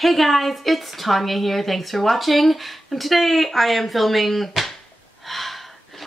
Hey guys, it's Tanya here. Thanks for watching. And today I am filming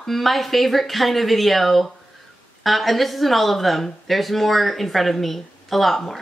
my favorite kind of video. Uh, and this isn't all of them. There's more in front of me. A lot more.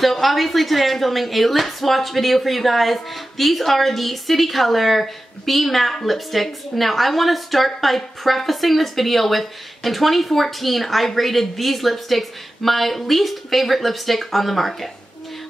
So obviously today I'm filming a lip swatch video for you guys. These are the City Color Be Matte lipsticks. Now I want to start by prefacing this video with, in 2014 I rated these lipsticks my least favorite lipstick on the market.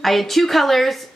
I had two colors,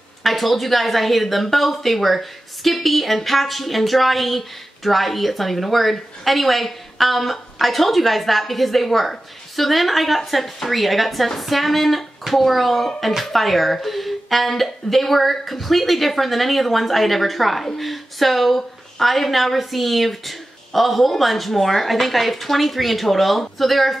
I told you guys I hated them both. They were skippy and patchy and dryy. Dryy, it's not even a word. Anyway, um, I told you guys that because they were. So then I got sent three. I got sent salmon, coral, and fire. And they were completely different than any of the ones I had ever tried. So I have now received a whole bunch more. I think I have 23 in total. So there are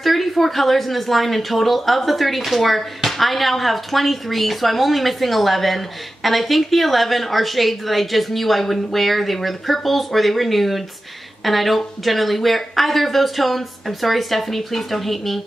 34 colors in this line in total. Of the 34, I now have 23, so I'm only missing 11. And I think the 11 are shades that I just knew I wouldn't wear. They were the purples or they were nudes. And I don't generally wear either of those tones. I'm sorry, Stephanie, please don't hate me.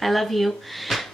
I love you.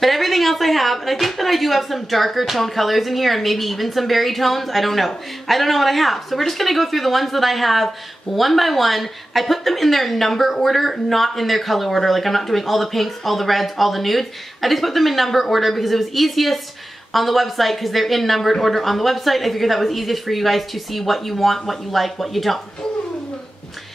But everything else I have, and I think that I do have some darker tone colors in here and maybe even some berry tones. I don't know. I don't know what I have. So we're just going to go through the ones that I have one by one. I put them in their number order, not in their color order. Like I'm not doing all the pinks, all the reds, all the nudes. I just put them in number order because it was easiest on the website because they're in numbered order on the website. I figured that was easiest for you guys to see what you want, what you like, what you don't.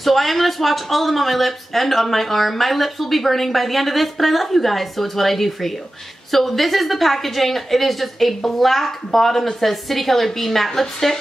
So I am going to swatch all of them on my lips and on my arm. My lips will be burning by the end of this, but I love you guys, so it's what I do for you. So this is the packaging. It is just a black bottom that says City Color Be Matte Lipstick.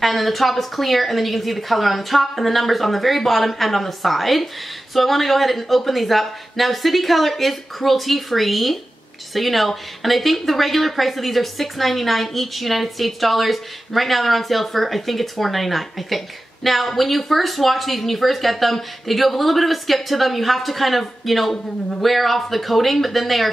And then the top is clear, and then you can see the color on the top and the numbers on the very bottom and on the side. So I want to go ahead and open these up. Now City Color is cruelty free just so you know. And I think the regular price of these are $6.99 each United States dollars. Right now they're on sale for, I think it's $4.99, I think. Now, when you first watch these, when you first get them, they do have a little bit of a skip to them. You have to kind of, you know, wear off the coating, but then they are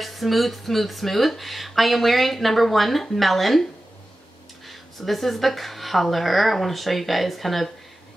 smooth, smooth, smooth. I am wearing number one, Melon. So this is the color. I want to show you guys kind of,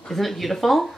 isn't it beautiful?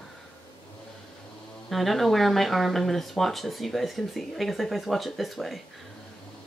Now, I don't know where on my arm I'm going to swatch this so you guys can see. I guess if I swatch it this way.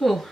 Ooh.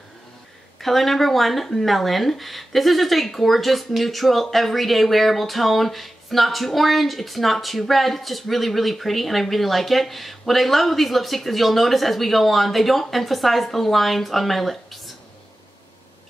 Color number one, Melon. This is just a gorgeous, neutral, everyday wearable tone. It's not too orange, it's not too red, it's just really, really pretty and I really like it. What I love with these lipsticks is you'll notice as we go on, they don't emphasize the lines on my lips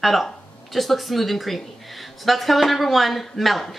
at all. Just looks smooth and creamy. So that's color number one, Melon.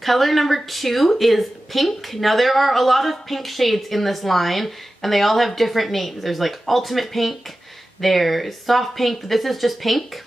Color number two is pink. Now there are a lot of pink shades in this line and they all have different names. There's like ultimate pink, there's soft pink, but this is just pink.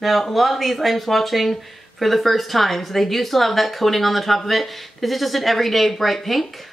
Now a lot of these I'm swatching for the first time. So they do still have that coating on the top of it. This is just an everyday bright pink.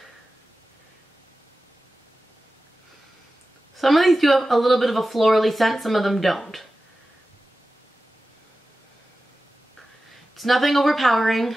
Some of these do have a little bit of a florally scent, some of them don't. It's nothing overpowering.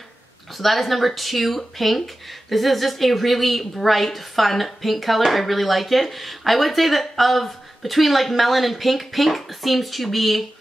So that is number two, pink. This is just a really bright, fun pink color. I really like it. I would say that of between like melon and pink, pink seems to be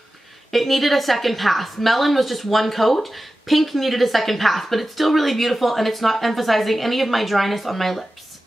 it needed a second pass. Melon was just one coat. Pink needed a second pass, but it's still really beautiful and it's not emphasizing any of my dryness on my lips.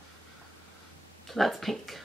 So that's pink.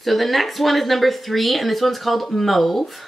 So the next one is number three, and this one's called Mauve.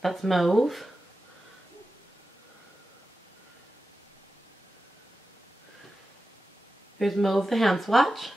That's Mauve. There's Mauve the hand swatch.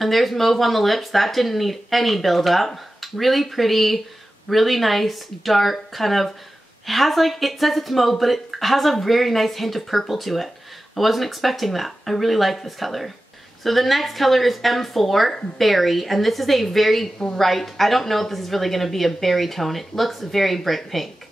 And there's mauve on the lips. That didn't need any buildup. Really pretty, really nice, dark, kind of, it has like, it says it's mauve, but it has a very nice hint of purple to it. I wasn't expecting that. I really like this color. So the next color is M4 Berry, and this is a very bright, I don't know if this is really gonna be a berry tone. It looks very bright pink.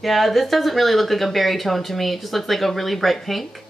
Yeah, this doesn't really look like a berry tone to me. It just looks like a really bright pink.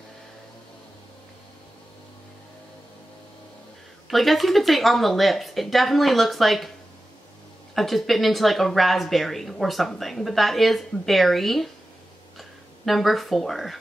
I guess you could say on the lips, it definitely looks like I've just bitten into like a raspberry or something. But that is berry, number four.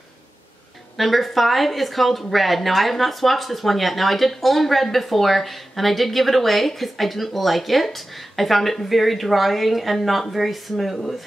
Number five is called Red. Now I have not swatched this one yet. Now I did own Red before and I did give it away because I didn't like it. I found it very drying and not very smooth.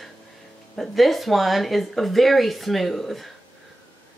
But this one is very smooth.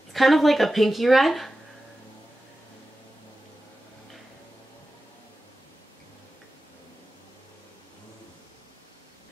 It's kind of like a pinky red.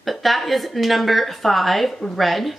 But that is number five, red.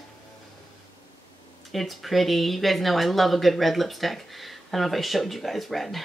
It's pretty. You guys know I love a good red lipstick. I don't know if I showed you guys red.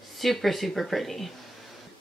Super, super pretty.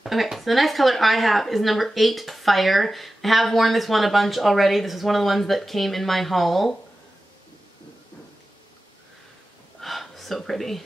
Okay, so the next color I have is number eight, Fire. I have worn this one a bunch already. This is one of the ones that came in my haul. So pretty.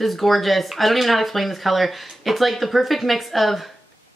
This is gorgeous. I don't even know how to explain this color. It's like the perfect mix of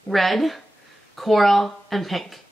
red, coral, and pink.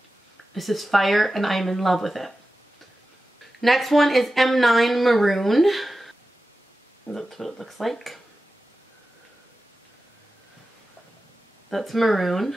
This is fire and I am in love with it. Next one is M9 Maroon. That's what it looks like. That's maroon.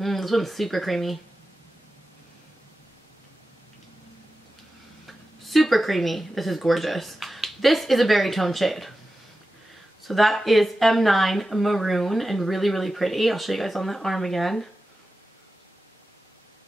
Mm, this one's super creamy. Super creamy. This is gorgeous. This is a berry tone shade. So that is M9 Maroon and really, really pretty. I'll show you guys on that arm again.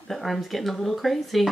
The arm's getting a little crazy.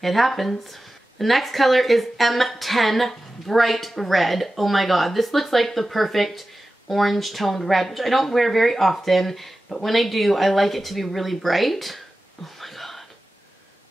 It happens. The next color is M10 Bright Red. Oh my god, this looks like the perfect orange toned red, which I don't wear very often, but when I do, I like it to be really bright. Oh my god.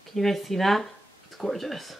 Can you guys see that? It's gorgeous.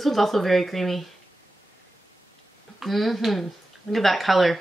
This one's also very creamy. Mm-hmm. Look at that color.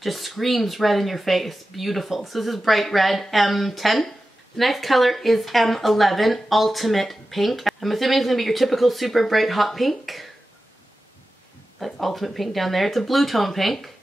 Just screams red in your face. Beautiful. So this is bright red M10. The next color is M11 Ultimate Pink. I'm assuming it's going to be your typical super bright hot pink. That's Ultimate Pink down there. It's a blue tone pink.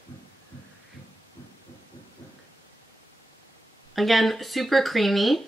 Again, super creamy.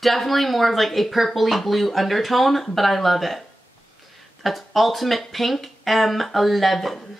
Definitely more of like a purpley blue undertone, but I love it. That's Ultimate Pink M11.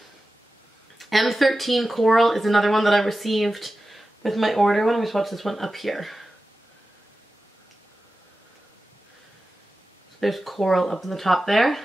M13 Coral is another one that I received with my order. Don't we swatch this one up here? There's coral up in the top there.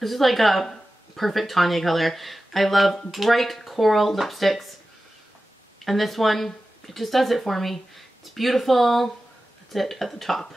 This is like a perfect Tanya color. I love bright coral lipsticks. And this one, it just does it for me. It's beautiful. That's it at the top.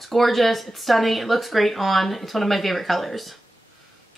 It's gorgeous. It's stunning. It looks great on. It's one of my favorite colors.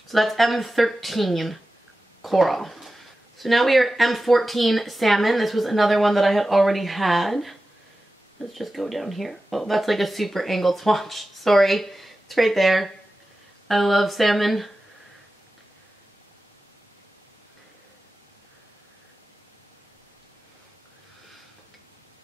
So that's M13 Coral. So now we are M14 Salmon. This was another one that I had already had. Let's just go down here. Oh, that's like a super angled swatch. Sorry. It's right there. I love salmon.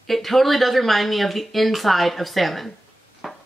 It totally does remind me of the inside of salmon.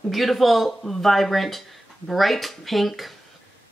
Beautiful, vibrant, bright pink.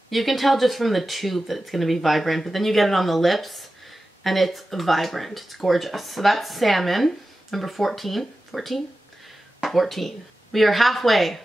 You can tell just from the tube that it's going to be vibrant, but then you get it on the lips and it's vibrant. It's gorgeous. So that's salmon, number 14. 14? 14. We are halfway.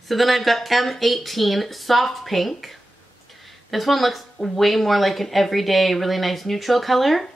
So then I've got M18 Soft Pink. This one looks way more like an everyday, really nice neutral color.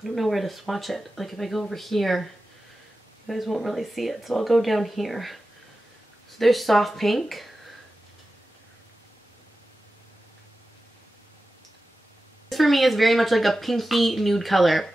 I don't know where to swatch it. Like if I go over here, you guys won't really see it. So I'll go down here. So there's Soft Pink. This for me is very much like a pinky nude color.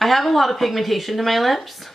I have a lot of pigmentation to my lips.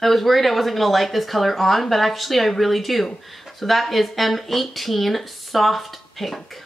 I was worried I wasn't going to like this color on, but actually I really do. So that is M18 Soft Pink.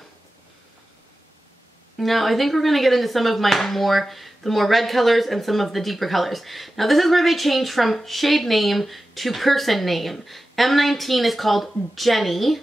Now I think we're going to get into some of my more, the more red colors and some of the deeper colors. Now this is where they change from shade name to person name. M19 is called Jenny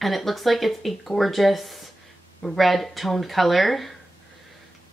and it looks like it's a gorgeous red toned color.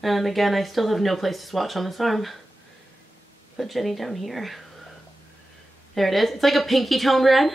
And again, I still have no place to swatch on this arm. Put Jenny down here. There it is. It's like a pinky toned red.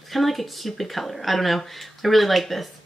It's kind of like a cupid color. I don't know. I really like this.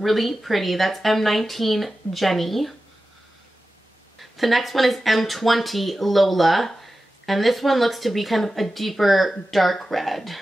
Really pretty. That's M19 Jenny. The next one is M20 Lola. And this one looks to be kind of a deeper dark red.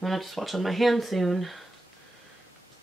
I'm going to swatch on my hand soon.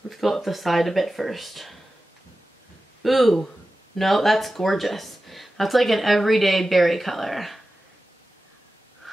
Let's go up the side a bit first. Ooh, no, that's gorgeous. That's like an everyday berry color.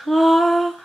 Ah.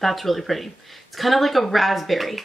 That's really pretty. It's kind of like a raspberry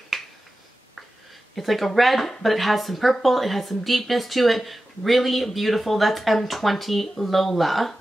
It's like a red, but it has some purple. It has some deepness to it. Really beautiful. That's M20 Lola.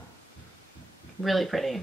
Really pretty.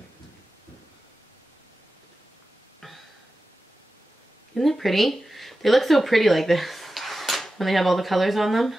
Isn't it pretty? They look so pretty like this when they have all the colors on them.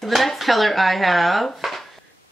The next color I have,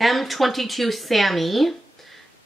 M22 Sammy.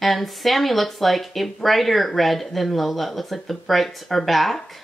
And Sammy looks like a brighter red than Lola. It looks like the brights are back.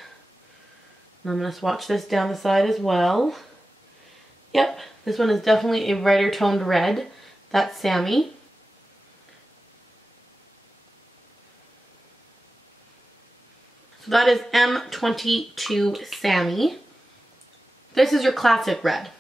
And I'm going to swatch this down the side as well. Yep, this one is definitely a brighter toned red. That's Sammy. So that is M22 Sammy. This is your classic red.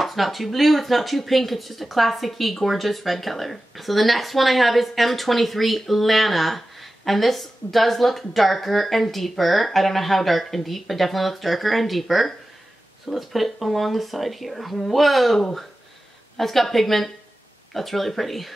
It's not too blue, it's not too pink, it's just a classic-y, gorgeous red color. So the next one I have is M23 Lana. And this does look darker and deeper. I don't know how dark and deep, but definitely looks darker and deeper. So let's put it along the side here. Whoa! That's got pigment. That's really pretty.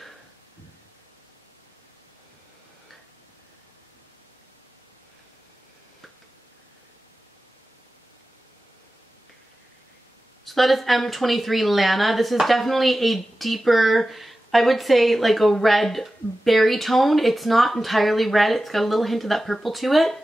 So that is M23 Lana. This is definitely a deeper, I would say like a red berry tone. It's not entirely red. It's got a little hint of that purple to it,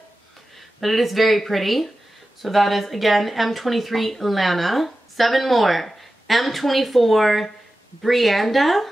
but it is very pretty. So that is, again, M23 Lana. Seven more. M24 Brianda.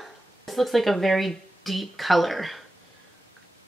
This looks like a very deep color.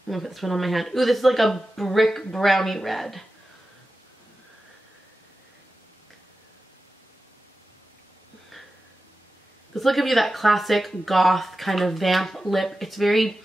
I'm gonna put this one on my hand. Ooh, this is like a brick brownie red. This will give you that classic goth kind of vamp lip. It's very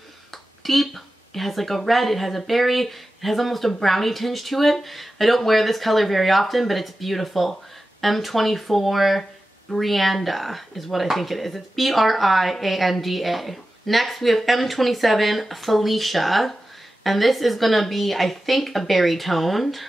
deep. It has like a red, it has a berry, it has almost a brownie tinge to it. I don't wear this color very often, but it's beautiful. M24 Brianda is what I think it is. It's B-R-I-A-N-D-A. Next, we have M27 Felicia. And this is gonna be, I think, a berry toned.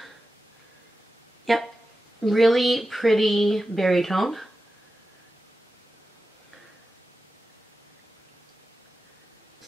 Yep, really pretty berry tone.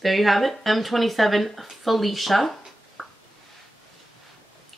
There you have it, M27 Felicia.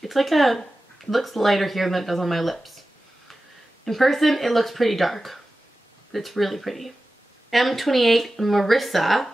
It's like a, looks lighter here than it does on my lips. In person, it looks pretty dark, but it's really pretty. M28 Marissa.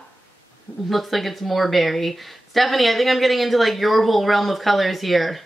Looks like it's more berry. Stephanie, I think I'm getting into like your whole realm of colors here.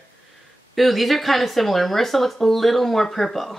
Ooh, these are kind of similar. Marissa looks a little more purple.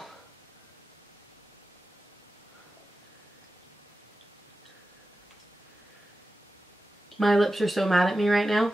My lips are so mad at me right now.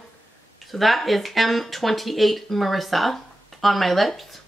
So that is M28 Marissa on my lips.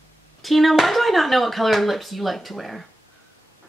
Tina, why do I not know what color lips you like to wear?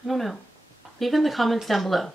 I don't know. Leave in the comments down below.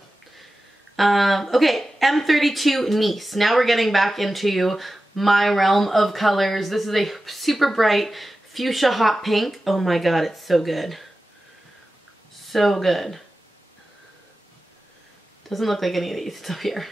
Um, okay, M32 Nice. Now we're getting back into my realm of colors. This is a super bright fuchsia hot pink. Oh my god, it's so good. So good. Doesn't look like any of these. It's up here.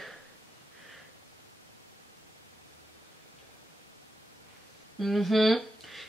Mm-hmm.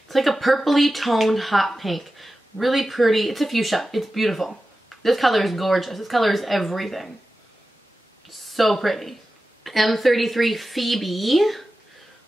It's like a purpley toned hot pink. Really pretty. It's a fuchsia. It's beautiful. This color is gorgeous. This color is everything. So pretty. M33 Phoebe.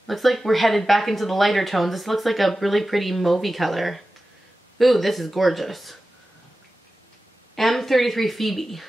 Looks like we're headed back into the lighter tones. This looks like a really pretty mauvey color. Ooh, this is gorgeous. M33 Phoebe.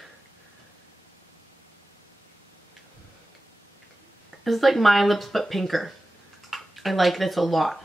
This is like my lips but pinker. I like this a lot.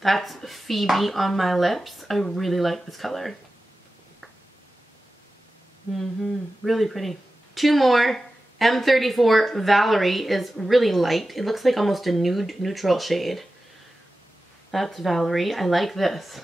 That's Phoebe on my lips. I really like this color. Mm-hmm. Really pretty. Two more. M34 Valerie is really light. It looks like almost a nude neutral shade. That's Valerie. I like this.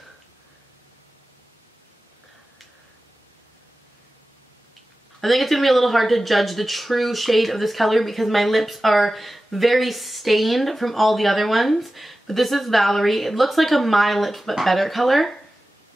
I think it's going to be a little hard to judge the true shade of this color because my lips are very stained from all the other ones. But this is Valerie. It looks like a My Lips But Better color.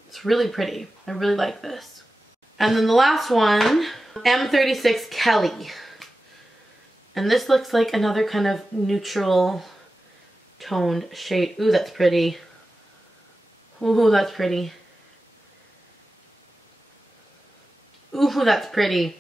It's really pretty. I really like this. And then the last one, M36 Kelly. And this looks like another kind of neutral toned shade. Ooh, that's pretty. Ooh, that's pretty. Ooh, that's pretty.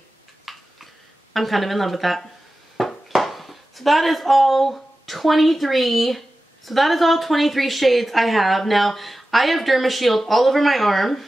I'm kind of in love with that. So that is all 23. So that is all 23 shades I have. Now, I have Derma Shield all over my arm.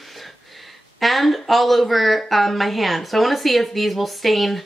and all over um, my hand. So I want to see if these will stain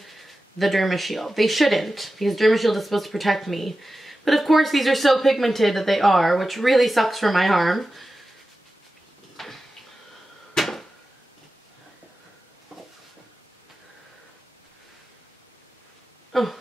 the Derma Shield. They shouldn't because Derma Shield is supposed to protect me. But of course these are so pigmented that they are, which really sucks for my arm. Oh.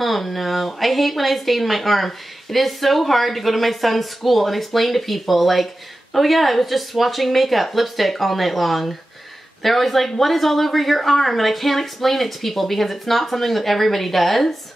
Oh no. I hate when I stain my arm. It is so hard to go to my son's school and explain to people like, oh yeah, I was just swatching makeup, lipstick all night long. They're always like, what is all over your arm? And I can't explain it to people because it's not something that everybody does.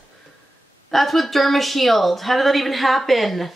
That's with Derma Shield. How did that even happen?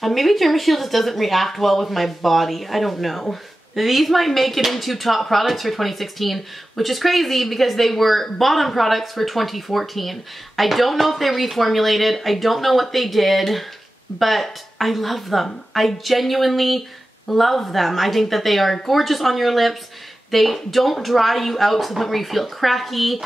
Uh, maybe Derma Shield just doesn't react well with my body. I don't know. These might make it into top products for 2016, which is crazy because they were bottom products for 2014. I don't know if they reformulated. I don't know what they did, but I love them. I genuinely love them. I think that they are gorgeous on your lips. They don't dry you out to the point where you feel cracky.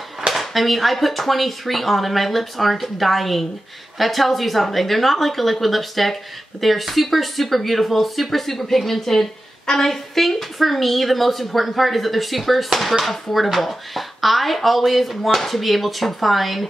I mean, I put 23 on and my lips aren't dying. That tells you something. They're not like a liquid lipstick, but they are super, super beautiful, super, super pigmented. And I think for me, the most important part is that they're super, super affordable. I always want to be able to find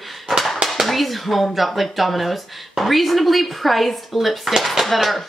reason home drop like Domino's reasonably priced lipsticks that are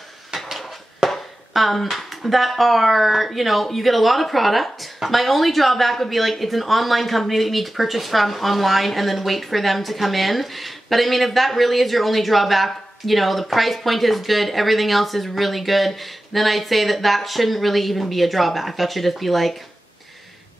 um, that are, you know, you get a lot of product. My only drawback would be like it's an online company that you need to purchase from online and then wait for them to come in. But I mean, if that really is your only drawback, you know, the price point is good, everything else is really good, then I'd say that that shouldn't really even be a drawback. That should just be like,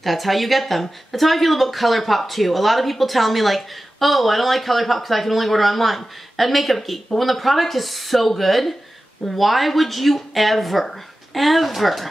that's how you get them. That's how I feel about ColourPop too. A lot of people tell me like, oh, I don't like ColourPop because I can only order online at Makeup Geek. But when the product is so good, why would you ever, ever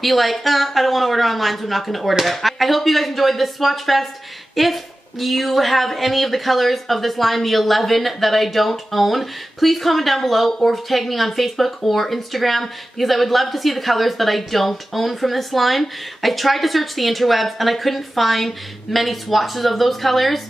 be like, uh, I don't want to order online, so I'm not going to order it. I, I hope you guys enjoyed this swatch fest. If you have any of the colors of this line, the 11 that I don't own, please comment down below or tag me on Facebook or Instagram because I would love to see the colors that I don't own from this line. I tried to search the interwebs and I couldn't find many swatches of those colors.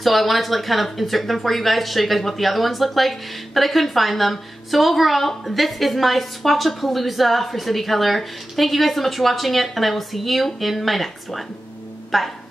So I wanted to like kind of insert them for you guys, show you guys what the other ones look like, but I couldn't find them. So overall, this is my Swatchapalooza for City Color. Thank you guys so much for watching it, and I will see you in my next one. Bye.